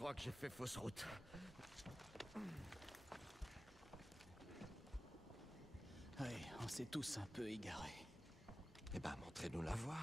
crois que j'ai fait fausse route. Oui, on s'est tous un peu égarés. Eh ben, montrez-nous la voie.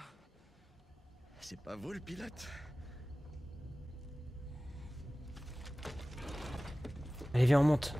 C'est pas vous le pilote Allez, viens, on monte.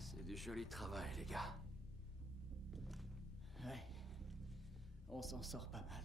C'est du joli travail, les gars. Ouais. On s'en sort pas mal.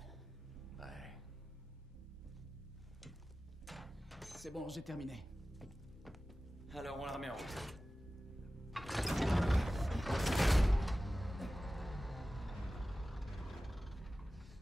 C'est bon, j'ai terminé. Alors, on la remet en route.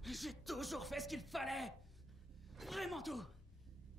J'ai toujours fait ce qu'il fallait. Vraiment tout.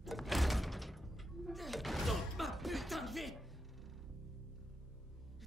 Toute ma putain de vie.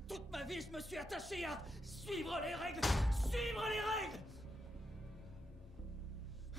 Toute ma vie, je me suis attaché à suivre les règles. Suivre les règles.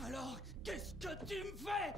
Alors, qu'est-ce que tu me fais?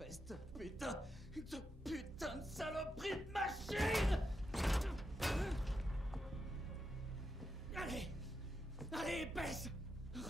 Espèce de putain De putain de saloperie de machine! Allez Allez, baisse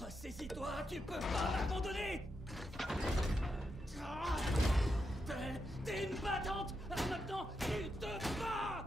Ressaisis-toi, tu peux pas m'abandonner! Ah T'es- une battante! Alors maintenant, tu te bats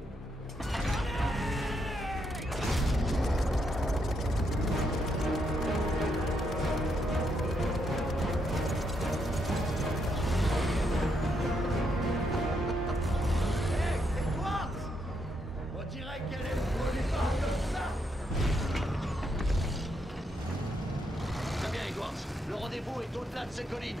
Le rendez-vous est au-delà de ces collines.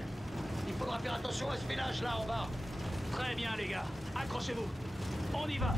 Il faudra faire attention à ce village là en bas. Très bien, les gars. Accrochez-vous. On y va.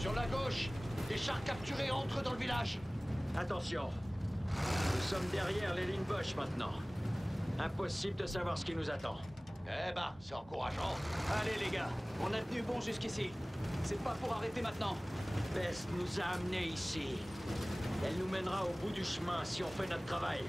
Sur la gauche, des chars capturés entrent dans le village. Attention. Nous sommes derrière les lignes Bosch maintenant. Impossible de savoir ce qui nous attend. Eh ben, c'est encourageant. Allez, les gars. On a tenu bon jusqu'ici. C'est pas pour arrêter maintenant. Bess nous a amenés ici. Elle nous mènera au bout du chemin si on fait notre travail.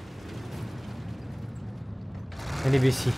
Allez, Bessie.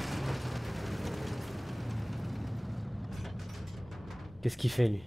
Qu'est-ce qu'il fait, lui?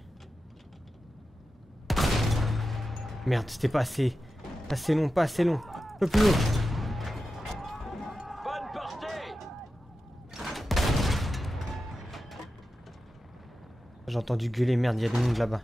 Merde, c'était pas assez... assez long, pas assez long. Un peu plus long. Bonne portée J'ai entendu gueuler, merde, il y a des monde là-bas.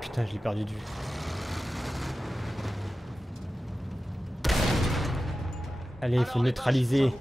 Putain, je l'ai perdu de vue. Allez, il faut neutraliser.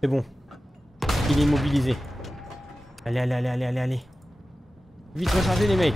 C'est bon. Il est immobilisé. Allez, allez, allez, allez, allez, allez. Vite recharger les mecs.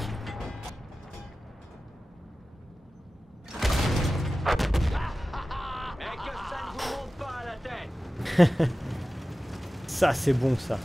Ça c'est bon, ça.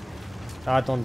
Alors, attends.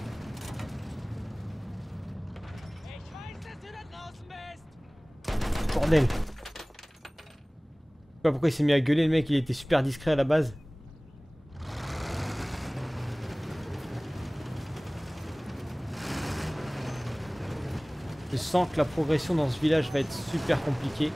Bordel. Je sais pas pourquoi il s'est mis à gueuler, le mec, il était super discret à la base. Je sens que la progression dans ce village va être super compliquée.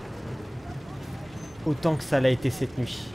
Autant que ça l'a été cette nuit.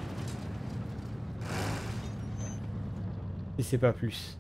Et c'est pas plus.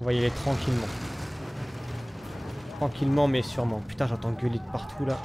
On va y aller tranquillement. Tranquillement mais sûrement. Putain j'entends gueuler de partout là.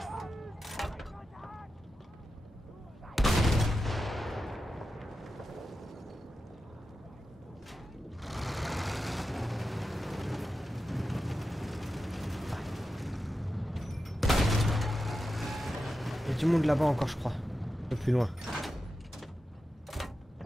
Il y a du monde là-bas encore je crois. Un peu plus loin.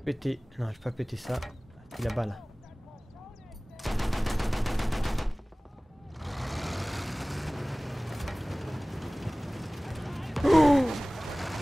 Péter. Non, je peux pas péter ça. Il est là-bas là.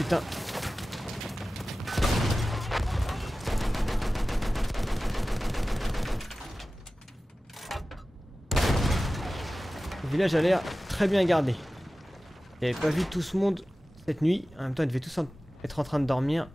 Le village a l'air très bien gardé. J'avais pas vu tout ce monde cette nuit. En même temps, ils devaient tous être en train de dormir.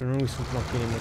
Le où ils sont planqués les mecs.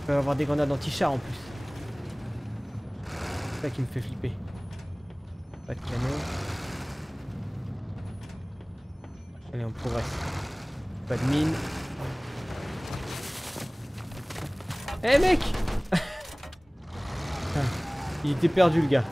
Ils peuvent avoir des grenades anti-char en plus. C'est ça qui me fait flipper. Pas de canon. Allez, on progresse. Pas de mine. Eh mec Il était perdu le gars.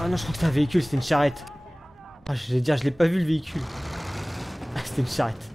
Ah non, je crois que c'était un véhicule, c'était une charrette. Ah, je vais dire, je l'ai pas vu le véhicule. Ah, c'était une charrette.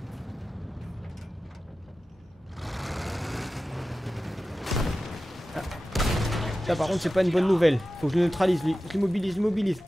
Ah. Par contre, c'est pas une bonne nouvelle. Faut que je le neutralise, lui. Je l'immobilise, je l'immobilise.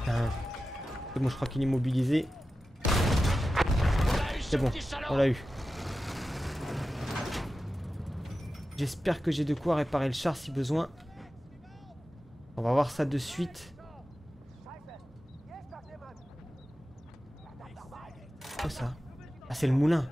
Putain. C'est bon, je crois qu'il est immobilisé. C'est bon, on l'a eu. J'espère que j'ai de quoi réparer le char si besoin. On va voir ça de suite. Quoi ça? Ah c'est le moulin.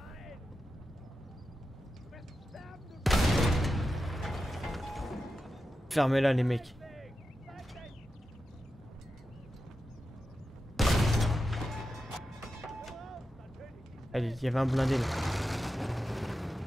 Fermez-la les mecs. Allez, il y avait un blindé là.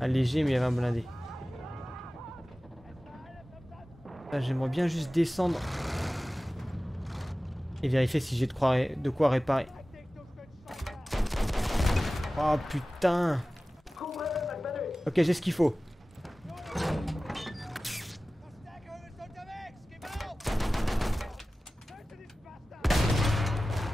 Un léger mais il y avait un blindé. Là, J'aimerais bien juste descendre et vérifier si j'ai de, quoi réparer. Oh putain Ok j'ai ce qu'il faut.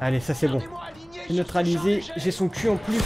Allez ça c'est bon. Neutralisé, j'ai son cul en plus.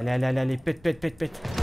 Allez allez allez allez pète pète pète pète.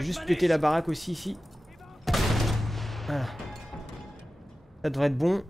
Juste péter la baraque aussi ici. Voilà. Ça devrait être bon.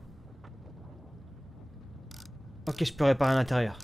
Ok, je peux réparer à l'intérieur.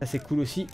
Ça c'est cool aussi.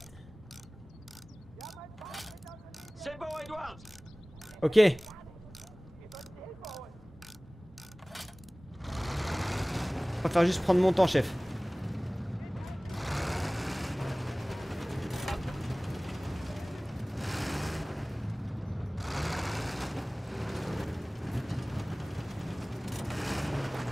Ok. Je préfère juste prendre mon temps, chef.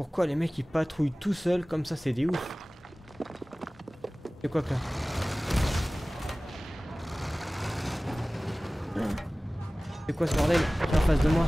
Pourquoi les mecs ils patrouillent tout seuls comme ça c'est des ouf C'est quoi que là C'est quoi ce bordel? Qui est en face de moi.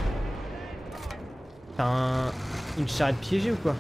T'as un... une charrette piégée ou quoi?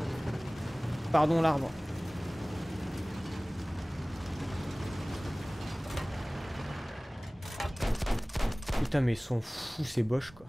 Pardon l'arbre. Putain mais ils sont fous ces boches quoi.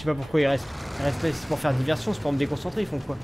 Je sais pas pourquoi ils restent. Ils restent c'est pour faire diversion, c'est pour me déconcentrer, ils font quoi?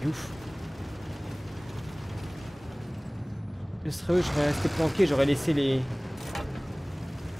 C'est ouf. Je serais eux, j'aurais resté planqué, j'aurais laissé les...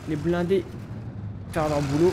Les blindés faire leur boulot.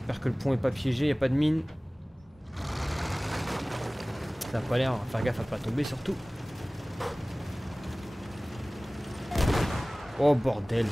J'espère que le pont est pas piégé, y a pas de mine. Ça a pas l'air, va faire gaffe à pas tomber surtout. Oh bordel.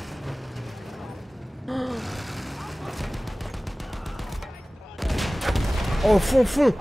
Oh fond fond.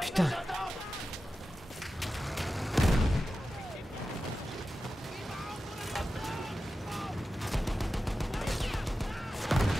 Putain.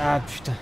Ah putain.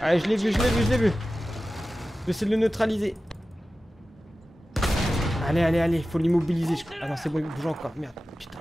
La Ah je l'ai vu, je l'ai vu, je l'ai vu. Je vais essayer de le neutraliser. Allez, allez, allez, faut l'immobiliser je crois. Ah non c'est bon, il bouge encore, merde, putain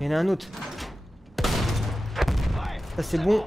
Il y en a un autre Ça c'est bon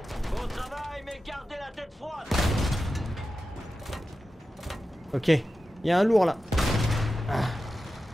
Ok, il y a un lourd là. Ah.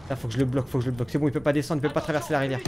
Là, faut que je le bloque, faut que je le bloque. C'est bon, il peut pas descendre, il peut pas traverser la rivière.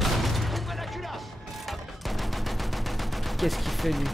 Qu'est-ce qu'il fait lui?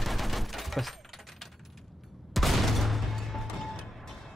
Passe.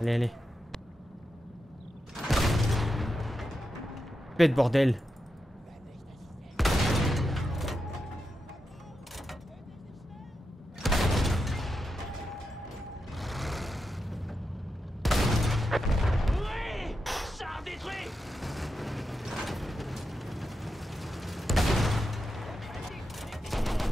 Allez, allez. Pète bordel.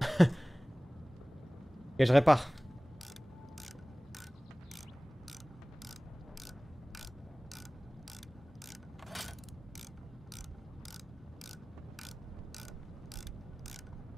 Et je répare.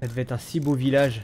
Ça devait être un si beau village.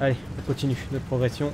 Allez, on continue notre progression.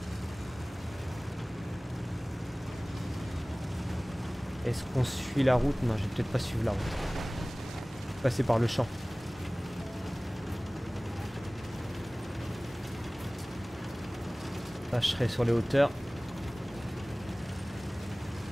Est-ce qu'on suit la route? Non, je vais peut-être pas suivre la route. Passer par le champ. Là, je serai sur les hauteurs.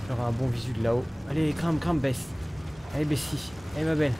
J'aurai un bon visu de là-haut. Allez, grimpe, grimpe, baisse. Allez, Bessie. Allez, ma belle.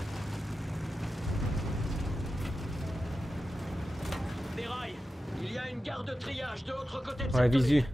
Des rails Il y a une gare de triage de l'autre côté de Ouais, visu.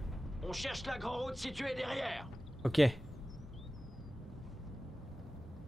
On cherche la grande route située derrière. Ok.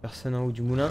Personne en haut du moulin.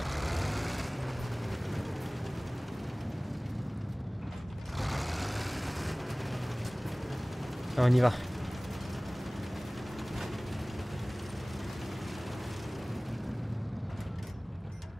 Ah, on y va.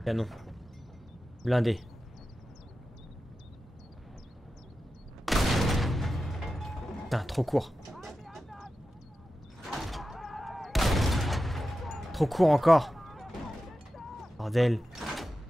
Canon. Blindé. Putain, trop court. Trop court encore. Bordel.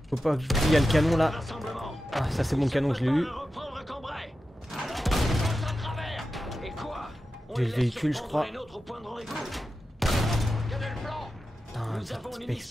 Faut pas que. Il y a le canon là. Ah, ça c'est mon canon, je l'ai eu. J'ai le véhicule, je crois. Putain,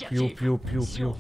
plus haut, plus haut, plus haut, plus haut.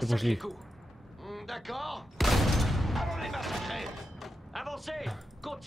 C'est bon, je l'ai eu.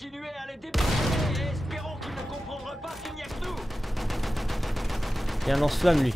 À les et espérons qu'ils ne comprendront pas qu'il n'y a que nous Il y a un lance-flamme lui.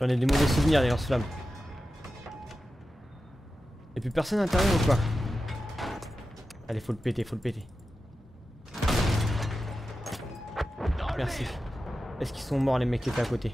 J'en ai des mauvais souvenirs des lance-flammes. Y'a plus personne à l'intérieur ou quoi? Allez, faut le péter, faut le péter. Merci. Est-ce qu'ils sont morts les mecs qui étaient à côté?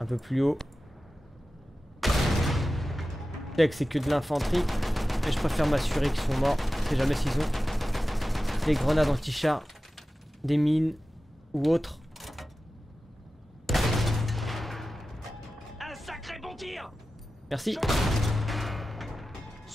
Un peu plus haut. Que c'est que de l'infanterie, mais je préfère m'assurer qu'ils sont morts. Je sais jamais s'ils ont des grenades anti-char, des mines ou autres. Un sacré bon tir Merci.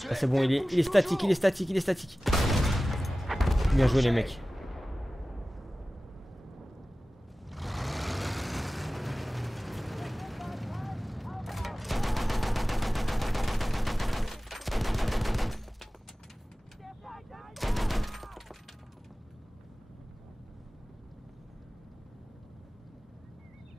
Ah, c'est bon, il est, il est statique, il est statique, il est statique. Bien joué les mecs.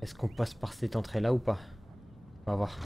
Est-ce qu'on passe par cette entrée là ou pas? On va voir.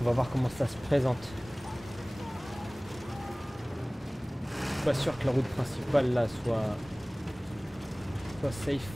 On va voir comment ça se présente. Je suis pas sûr que la route principale là soit, soit safe.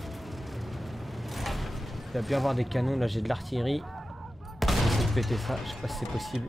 Il va bien avoir des canons, là j'ai de l'artillerie. Je vais péter ça, je sais pas si c'est possible.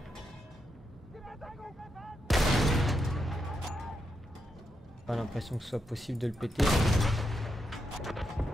Pas l'impression que ce soit possible de le péter.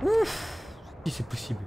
Ouf Si c'est possible.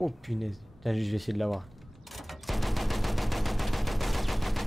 Oh punaise. Putain, je vais essayer de l'avoir.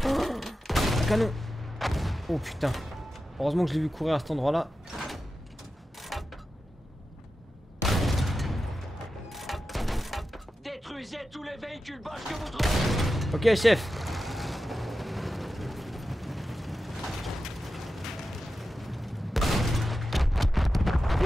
Un canon Oh putain Heureusement que je l'ai vu courir à cet endroit là. Détruisez tous les véhicules que vous trouvez Ok chef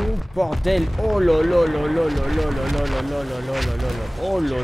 Oh bordel Oh là là là là là là là là là Oh là.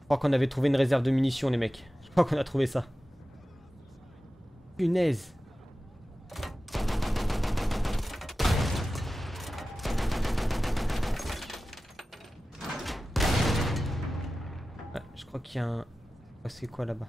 Je crois qu'on avait trouvé une réserve de munitions les mecs. Je crois qu'on a trouvé ça. Punaise Ah, je crois qu'il y a un... Ah, c'est quoi là-bas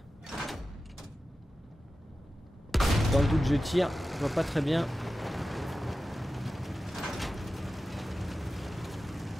Je tire, je vois pas très bien.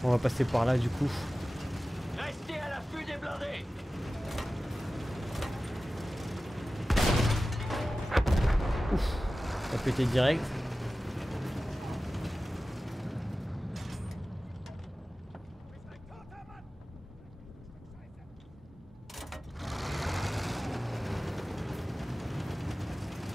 On va passer par là du coup. Restez à l'affût des blindés Ça peut être direct.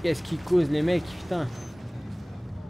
Qu'est-ce qu'ils causent les mecs, putain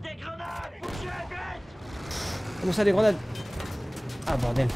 Des grenades Bougez, vite Comment ça des grenades? Ah bordel.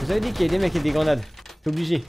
Vous avez dit qu'il y avait des mecs et des grenades. C'est obligé.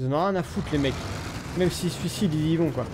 Ils en ont rien à foutre les mecs. Même s'ils se suicident, ils y vont quoi.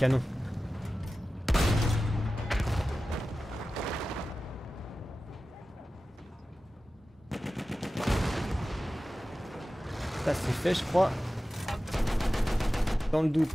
Canon. Ça c'est fait je crois. Dans le doute.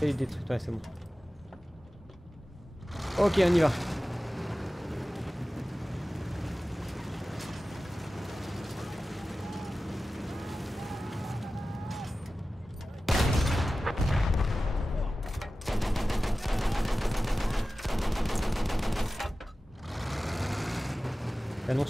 Et des trucs, ouais c'est bon. Ok on y va.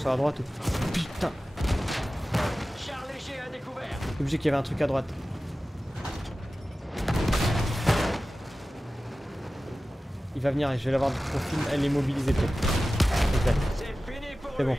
La droite. Putain, à découvert c'est obligé qu'il y avait un truc à droite. Il va venir et je vais l'avoir de profil. Elle est mobilisée peut-être. C'est bon.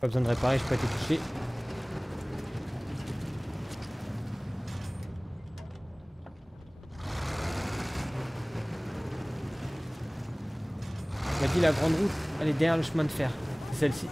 Pas besoin de réparer, je peux être touché. Dit la grande route, elle est derrière le chemin de fer. C'est celle-ci.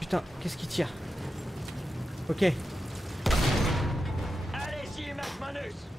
Putain, qu'est-ce qui tire? Ok,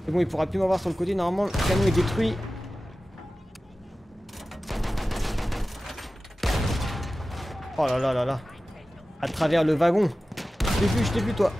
c'est bon, il pourra plus m'avoir sur le côté. Normalement, le canon est détruit. Oh là là là là. À travers le wagon. Je t'ai vu, je t'ai vu, toi.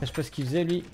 Je sais pas ce qu'il faisait, lui.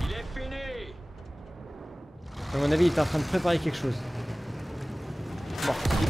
Il est fini À mon avis, il était en train de préparer quelque chose. Bon, si.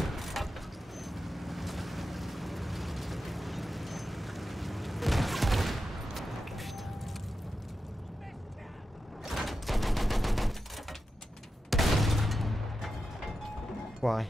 Foiré.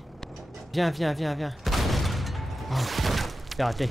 Viens, viens, viens, viens. Oh, c'est raté.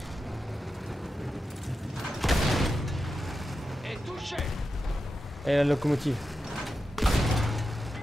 Et la locomotive.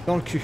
Dans le cul.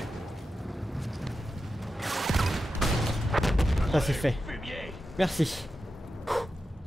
Ça c'est fait. Merci.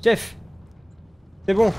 Jeff. C'est bon.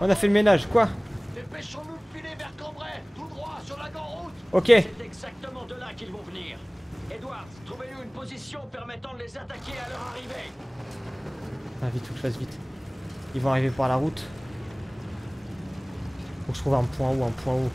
On a fait le ménage. Quoi Dépêchons-nous de filer vers Cambrai, tout droit, sur la grande route Ok. C'est exactement de là qu'ils vont venir. Edwards, trouvez-nous une position permettant de les attaquer à leur arrivée. Ah vite, faut que je fasse vite. Ils vont arriver par la route. Faut que je trouve un point haut, un point haut.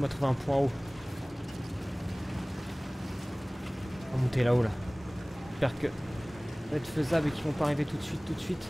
On va trouver un point haut. On va monter là-haut là. J'espère que ça va être faisable et qu'ils vont pas arriver tout de suite, tout de suite.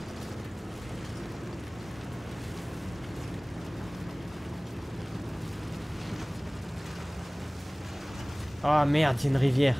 Ah merde, il y a une rivière.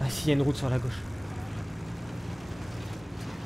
Ah si, il y a une route sur la gauche.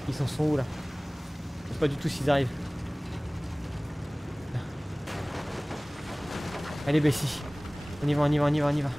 Ils s'en sont où là? Je sais pas du tout s'ils arrivent. Allez Bessie. On y va, on y va, on y va, on y va.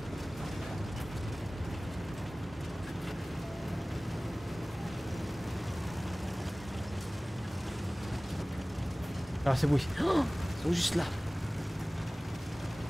Ah c'est ici? Oh, ils sont juste là.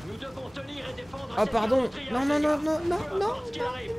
Nous devons tenir et défendre Ah pardon. infanterie Non à non non l'intérieur. non non Peu non importe ce qu'il arrive.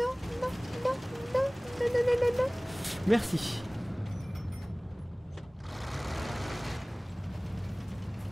Merci.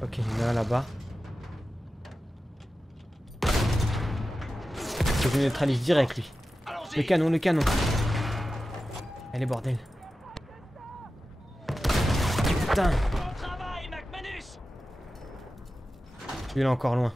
Ok, il y en a un là-bas. Je le neutralise direct lui. Le canon, le canon. Allez bordel. Putain, lui il est encore loin.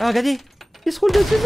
Ah regardez Il se roule dessus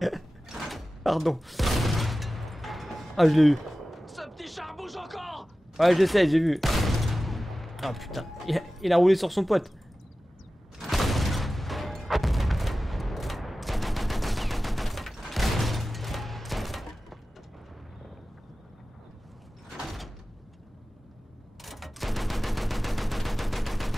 Pardon. Ah je l'ai eu. Ce petit char bouge encore Ouais je sais, j'ai vu. Ah putain, il a, roulé sur son pote.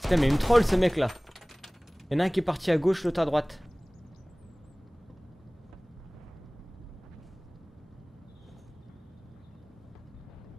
Putain mais il me troll ce mec là. Il y en a un qui est parti à gauche, l'autre à droite.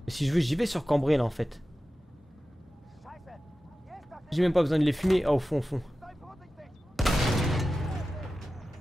Et si je veux, j'y vais sur Cambrai là en fait. J'ai même pas besoin de les fumer. Ah, au fond, au fond.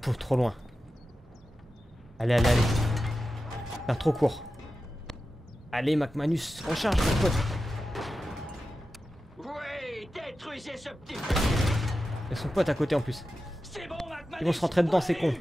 Pouh, trop loin. Allez, allez, allez. Faire trop court. Allez, McManus, recharge, mon pote. Oui, détruisez ce petit... Il y a son pote à côté en plus. Bon, Ils vont se rentrer dedans, c'est con.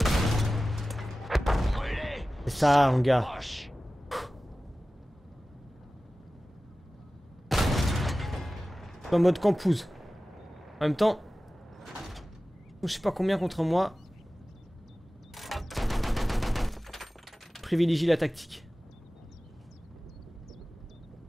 C'est ça, mon gars. En mode campouse. En même temps, je sais pas combien contre moi. Privilégie la tactique.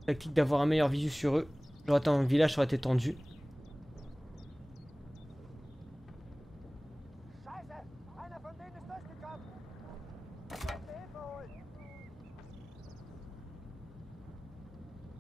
Tactique d'avoir un meilleur visu sur eux. J'aurais été en village, ça été tendu.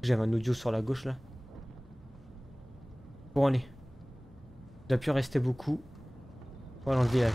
J'avais un audio sur la gauche là. Bon allez. Il doit plus rester beaucoup. Voilà dans le village.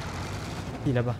Il là-bas.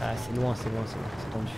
Ah c'est loin, c'est loin, c'est loin, c'est tendu.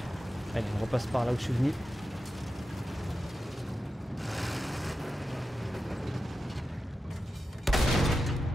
Allez, on repasse par là où je suis venu.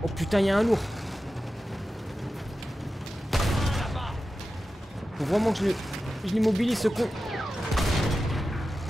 Oh putain, il y a un lourd. Faut vraiment que je l'immobilise ce con.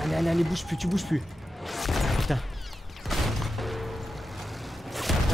Allez, allez, allez, bouge plus, tu bouges plus.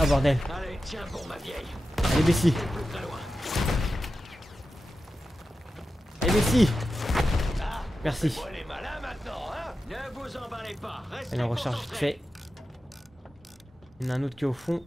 Ah bordel. Allez, tiens bon, ma vieille. Allez, Bessie. Allez, Bessie. Merci. Malin maintenant, hein Ne vous emballez pas. Restez Allez, on recharge vite fait. Il y en a un autre qui est au fond.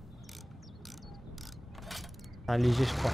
Un léger, je crois.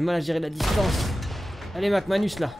Du mal à gérer la distance. Allez, McManus là.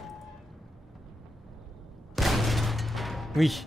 Oui.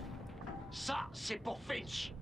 Ça, c'est pour Finch.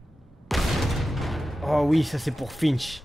Oh oui, ça c'est pour Finch.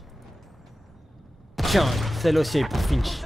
Tiens, celle aussi est pour Finch.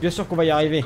Bien sûr qu'on va y arriver.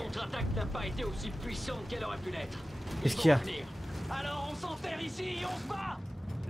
Qu'est-ce Il qu'il y a faut revenir. Alors on s'enterre ici et on se bat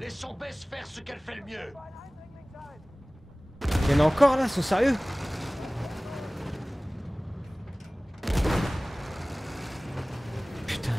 Laissons Bess faire ce qu'elle fait le mieux. Il y en a encore là, sont sérieux Putain.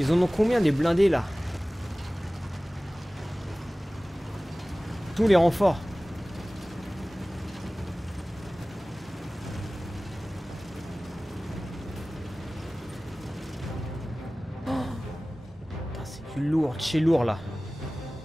Ils en ont combien des blindés là Tous les renforts. Oh. C'est du lourd, de chez lourd là.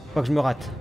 Faut pas que je me rate.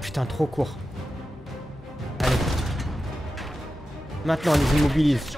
Putain, trop court. Allez. Maintenant, on les immobilise.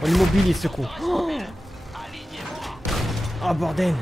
On immobilise ce con. Alignez-moi Oh bordel.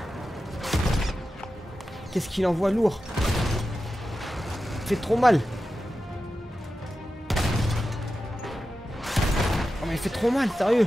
Qu'est-ce qu'il envoie lourd? Il fait trop mal. Oh mais il fait trop mal, sérieux.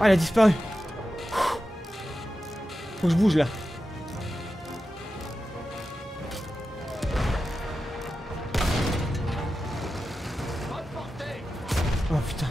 Ah, il a disparu. Faut que je bouge là. Oh putain.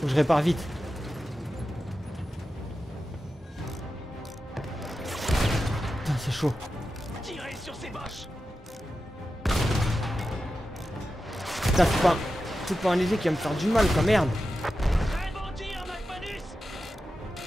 Faut que je répare vite. Putain, c'est chaud. Tirez sur ces boches Putain, c'est pas, c'est pas un léger qui va me faire du mal, quoi, merde.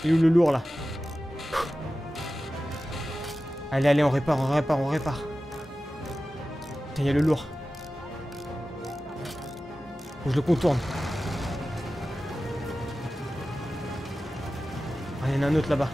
Il est où le lourd là? Allez, allez, on répare, on répare, on répare. Il y a le lourd. Faut que je le contourne. Ah, il y en a un autre là-bas.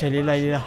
Il est là, il est là.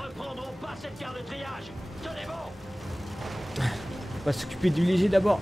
On va s'occuper du léger d'abord.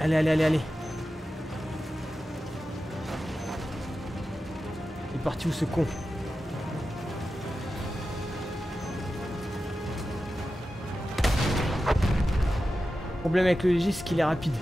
Allez, allez, allez, allez. Parti où ce con Le problème avec le léger, c'est qu'il est rapide.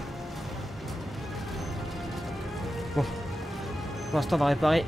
Bon. Pour l'instant, on va réparer.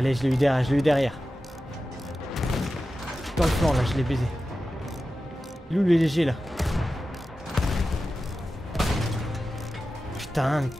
Allez, je l'ai eu derrière, je l'ai eu derrière. Dans le flanc, là, je l'ai baisé. Où le léger, là? Putain,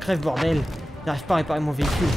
crève bordel. J'arrive pas à réparer mon véhicule.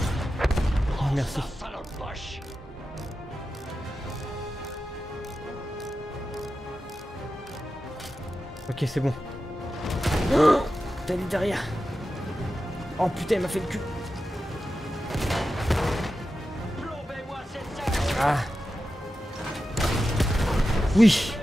Oh, merci. Ok, c'est bon. Il est derrière? Oh putain, il m'a fait le cul. Ah. Oui.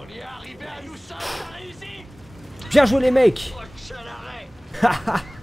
On y est arrivé à nous seuls réussi Bien joué, les mecs.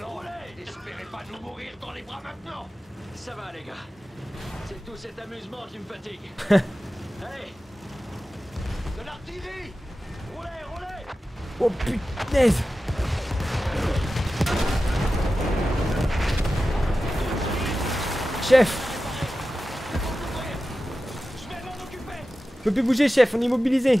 plus bouger, chef, on est immobilisé.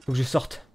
Faut que je sorte.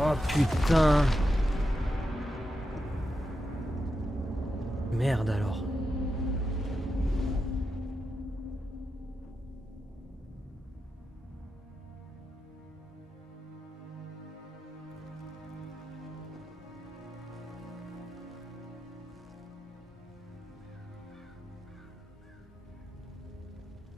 Oh putain. Merde alors.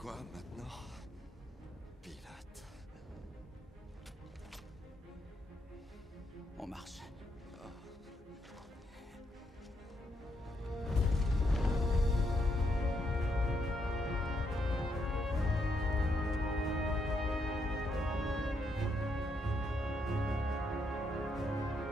Quoi maintenant Pilote. On marche.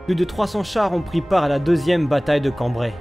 Plus de 300 chars ont pris part à la deuxième bataille de Cambrai.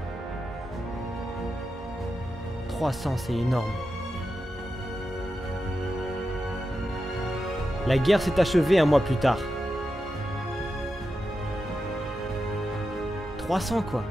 300, c'est énorme. La guerre s'est achevée un mois plus tard. 300 quoi.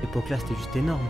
L'époque là c'était juste énorme.